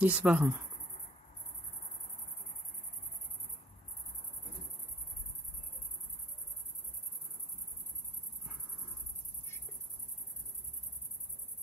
Nichts machen.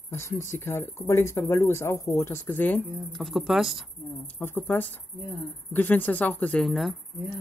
Was sind die Karte? Guck mal, links bei Balu ist auch rot. Hast du gesehen? Ja. Aufgepasst? Ja. Aufgepasst? Ja. Du findest das auch gesehen, ne? Ja.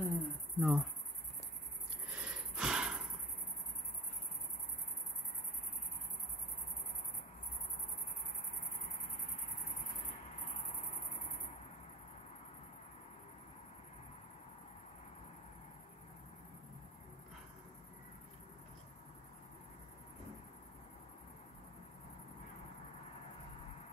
No.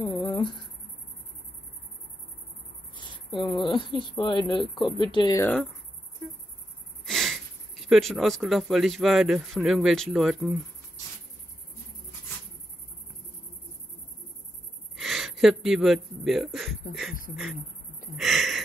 Ja. Junge, ich weine. Komm bitte her. Ich werde schon ausgelacht, weil ich weine von irgendwelchen Leuten. Ich hab niemanden mehr.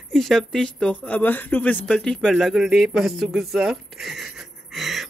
Ich hab dich doch, aber du wirst bald nicht mehr lange leben, hast du gesagt.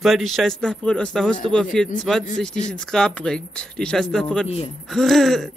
Weil die scheiß Nachbarin aus der Hausnummer 24 dich ins Grab bringt. Die scheiß Nachbarin.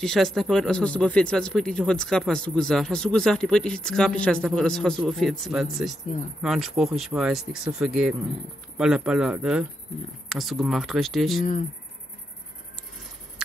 Die scheiß Nachbarin aus Hausnummer 24 bringt dich noch ins Grab, hast du gesagt. Hast du gesagt, die bringt dich ins Grab, die scheiß Nachbarin aus Hausnummer 24? Ja. War ein Spruch, ich weiß, nichts dafür gegen. Baller, baller, ne? Hast du gemacht, richtig? Ja.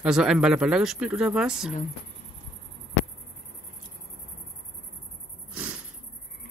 Also ein Baller, baller gespielt oder was? Ja.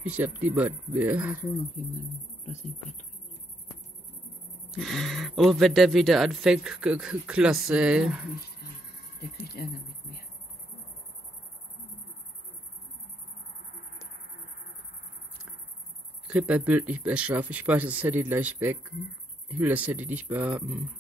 Ich hab niemanden mehr. Aber wenn der wieder anfängt, klasse, ey. Der kriegt Ärger mit mir. Ich krieg mein Bild nicht mehr scharf. Ich mach das Handy gleich weg. Ich will das Handy nicht mehr haben.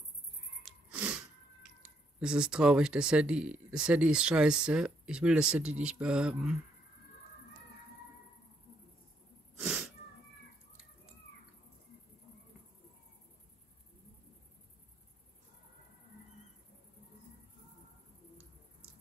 Das ist traurig. Das Handy, das Handy ist scheiße. Ich will das Handy nicht mehr haben.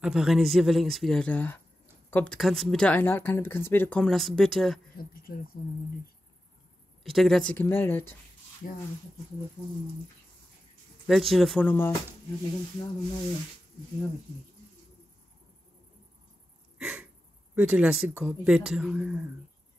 Aber René Sieverling ist wieder da. Kommt, kannst du bitte einladen, kann, kannst du bitte kommen lassen, bitte. Ich habe die Telefonnummer nicht. Ich denke, der hat sich gemeldet. Ja, aber ich habe die Telefonnummer nicht. Welche Telefonnummer? Ich habe eine ganz nagelneue. und Die habe ich nicht. Bitte lass ihn kommen, Ich bitte.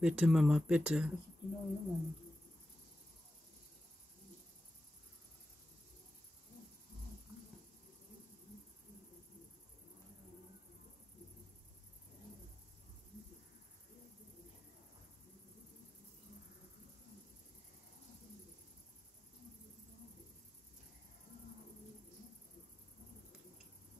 Bitte, Mama, bitte. Ich habe die neue Nummer nicht.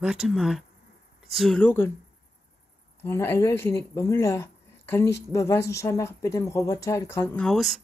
Warte mal. Die Psychologin von der LL-Klinik bei Müller kann nicht Überweisungsschein machen mit dem Roboter im Krankenhaus.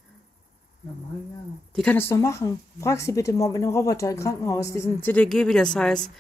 Normal, ja. Die kann das doch machen. Frag sie bitte morgen mit dem Roboter im Krankenhaus, diesen CDG, wie das heißt.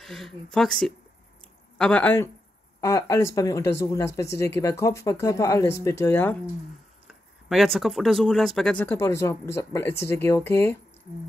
Frag sie. Aber all, a- alles bei mir untersuchen lassen, bei CDG, bei Kopf, bei Körper, alles bitte, ja? Mein ganzer Kopf untersuchen lassen, mein ganzer Körper untersuchen lassen, bei CDG, okay?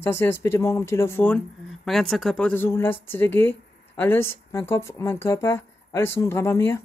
Sagst du das bitte morgen am Telefon? Mein ganzer Körper untersuchen lassen, CDG, alles, mein Kopf und mein Körper, alles drum dran bei mir.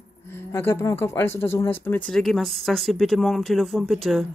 Mein Körper, mein Kopf, alles untersuchen lassen, bei mir CDG. Machst- Sagst du bitte morgen am Telefon, bitte.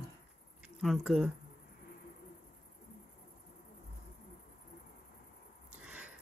Danke.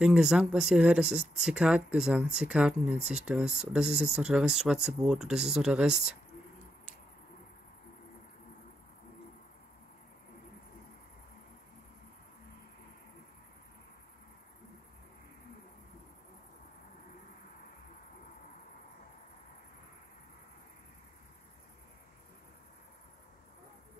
Den Gesang, was ihr hört, das ist Zikadgesang. Zikaden nennt sich das. Und das ist jetzt noch der Rest Schwarze Boot. Und das ist noch der Rest.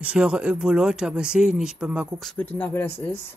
Ich höre irgendwo Leute, aber ich sehe nicht. Mal guckst du bitte nach, wer das ist.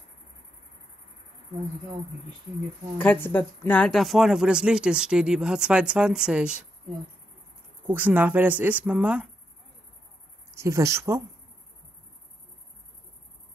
Weiß ich auch nicht. Ich stehe hier vorne. Kannst du bei, na, da vorne, wo das Licht ist, steht die, hat 22. Ja. Guckst du nach, wer das ist, Mama? Sie verschwommen.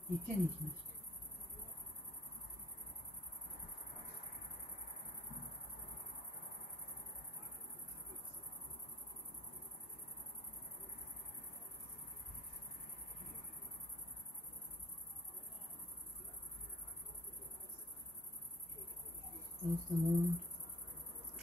Die kenne ich nicht.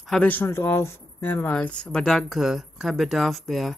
Habe ich schon drauf, mehrmals. Aber danke, kein Bedarf mehr.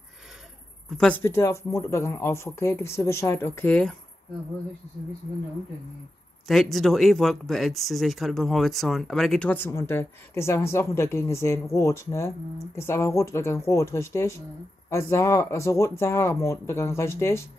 Du passt bitte auf den Monduntergang auf, okay? Gibst du Bescheid, okay? Ja, soll ich das denn wissen, wann der untergeht? Da hätten sie doch eh Wolkenbeätzte, sehe ich gerade über dem Horizont. Aber der geht trotzdem unter. Gestern hast du auch Untergehen gesehen. Rot, ne? Mhm. Gestern aber Rotuntergang, rot, richtig? Mhm. Also, Sahara, also roten Sahara-Monduntergang, mhm. richtig?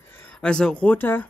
Also roter,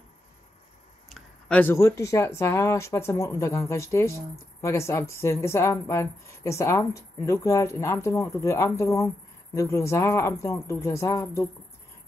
also rötlicher Sahara, schwarzer Monduntergang, richtig? Ja. War gestern Abend zu sehen. Gestern Abend, war, gestern Abend in Dunkelheit, in Abenddämmerung, dunkle Abenddämmerung, dunkle Sahara-Abenddämmerung, dunkle Sahara,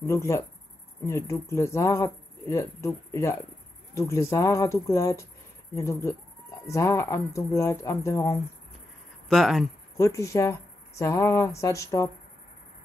dunkle, dunkle Sahara, dunkle Sahara-Dunkelheit, in der Dunkel Sahara-Dunkelheit, Abenddämmerung, war ein rötlicher Sahara-Salzstaub,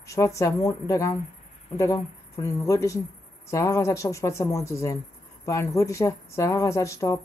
schwarzer Monduntergang, Untergang von dem rötlichen Sahara-Salzstaub, schwarzer Mond zu sehen. War ein rötlicher Sahara-Salzstaub,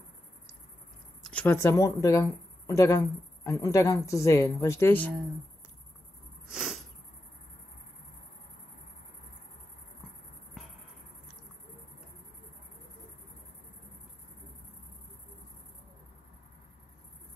schwarzer Monduntergang, Untergang, ein Untergang zu sehen, richtig? Ja.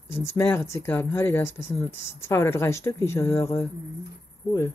Das sind mehrere Zikaden. Hört ihr das? Das sind zwei oder drei Stück, die ich hier höre. Mhm. Cool.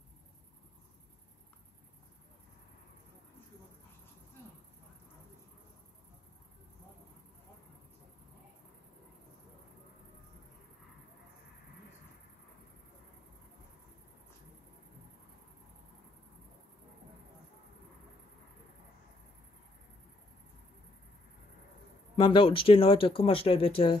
Mom, da unten stehen Leute. Guck mal schnell bitte.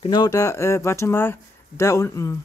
Genau da, äh, warte mal. Da unten.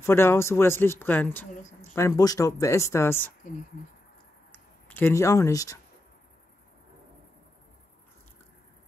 Vor der Haus, wo das Licht brennt. Bei einem Busch da Wer ist das? Kenn ich nicht. Kenn ich auch nicht.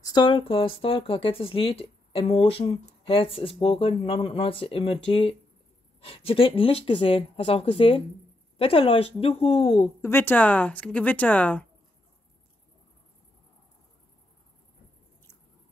Stalker, Stalker. Kennst du das Lied? Emotion, Herz ist broken, 99 MT. Ich hab da hinten Licht gesehen. Hast du auch gesehen? Mhm. Wetterleuchten, juhu. Gewitter. Es gibt Gewitter.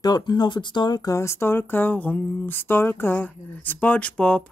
Dort noch ein Stalker, Stalker, rum, Stalker, Spongebob.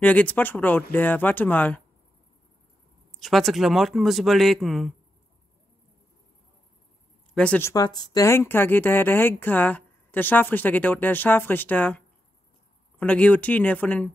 Ja, geht Spongebob da unten, der, warte mal. Schwarze Klamotten, muss ich überlegen. Wer ist denn schwarz? Der Henker geht daher, der Henker. Der Scharfrichter geht da unten, der Scharfrichter. Von der Guillotine, von den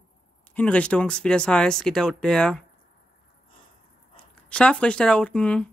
Hinrichtungs, wie das heißt, geht da unten der. Scharfrichter da unten.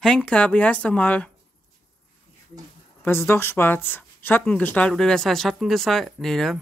Henker, wie heißt doch mal? Was ist doch schwarz? Schattengestalt oder es heißt Schattengestalt? Nee, ne?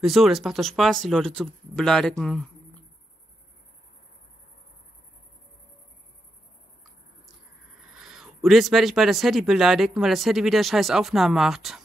Wieso? Das macht doch Spaß, die Leute zu beleidigen. Und jetzt werde ich bei das Handy beleidigen, weil das Handy wieder scheiß Aufnahmen macht.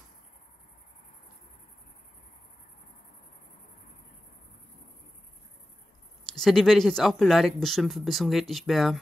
Das Handy werde ich jetzt auch beleidigen, beschimpfen, bis zum geht nicht mehr.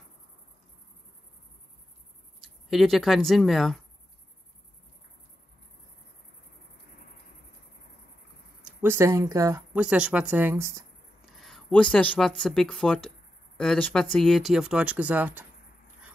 Hat ja keinen Sinn mehr. Wo ist der Henker? Wo ist der schwarze Hengst? Wo ist der schwarze Bigfoot, äh, der schwarze Yeti auf Deutsch gesagt?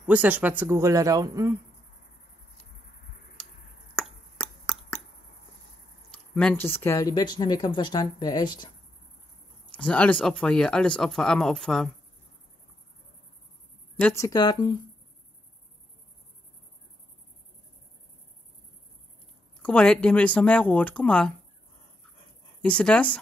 Wo ist der schwarze Gorilla da unten? Menscheskerl, die Menschen haben hier keinen Verstand mehr, echt. Das sind alles Opfer hier, alles Opfer, arme Opfer. Netzigarten? Guck mal, der Himmel ist noch mehr rot. Guck mal. Siehst du das?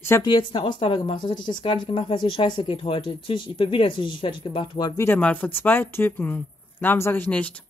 Ich habe dir jetzt eine Ausgabe gemacht. Das hätte ich das gar nicht gemacht, weil es hier scheiße geht heute. Ich bin wieder psychisch fertig gemacht worden. Wieder mal von zwei Typen. Namen sage ich nicht.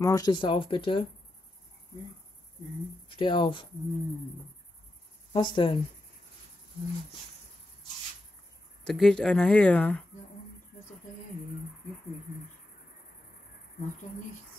Mama, stehst du auf, bitte? Mhm. Steh auf. Mhm. Was denn? Mhm. Da geht einer her. Ja und? Lass doch mich nicht. Macht doch nichts.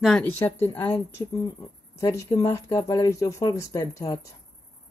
Nein, ich habe den einen Typen fertig gemacht gehabt, weil er mich so vollgespammt hat.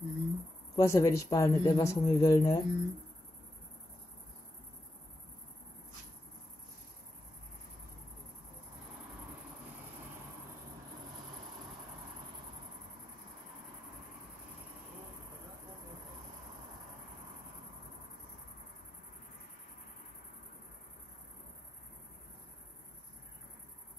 Mhm. Du weißt ja, wer dich behandelt, wer was von mir will, ne? Mhm.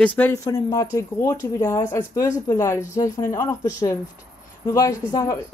Jetzt werde ich von dem Martin Grote, wie der heißt, als böse beleidigt. Jetzt werde ich von denen auch noch beschimpft. Nur weil ich gesagt habe,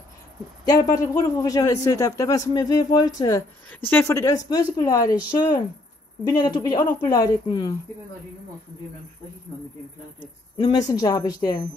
der Martin Grote, wo ich auch erzählt habe, der was von mir will, wollte. Jetzt werde ich von denen als böse beleidigt. Schön. Bin ja, der tut mich auch noch beleidigen. Gib mir mal die Nummer von dem, dann spreche ich mal mit dem Klartext. Nur Messenger habe ich den.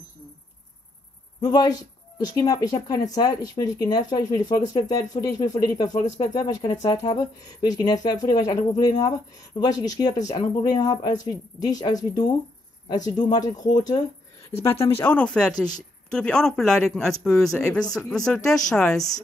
Nur weil ich geschrieben habe, ich habe keine Zeit, ich will nicht genervt werden, ich will nicht vollgespammt werden für dich, ich will von dir nicht mehr vollgespammt werden, weil ich keine Zeit habe, will ich genervt werden für dich, weil ich andere Probleme habe. Nur weil ich dir geschrieben habe, dass ich andere Probleme habe als wie dich, als wie du, als du, Martin Krote. Jetzt macht er mich auch noch fertig. Du mich auch noch beleidigen als böse. Ey, was, was soll der Scheiß?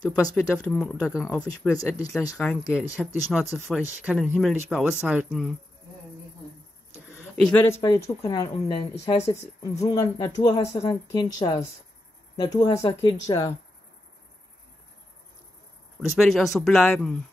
Du pass bitte auf den Monduntergang auf. Ich will jetzt endlich gleich reingehen. Ich habe die Schnauze voll. Ich kann den Himmel nicht mehr aushalten. Ich werde jetzt bei YouTube-Kanal umnennen. Ich heiße jetzt im Naturhasserin Kinchas. Naturhasser Kincha. Und das werde ich auch so bleiben.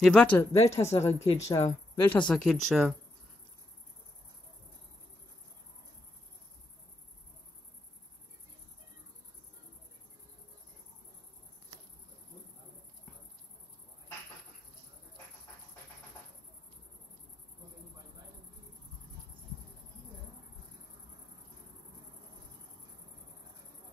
Nee, warte. Welthasserin Kincha. Welthasser Kincha.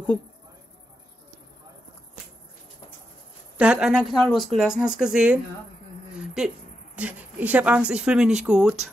Guck. Da hat einer einen Knall losgelassen, hast du gesehen? Ja, Ich habe Angst, ich fühle mich nicht gut.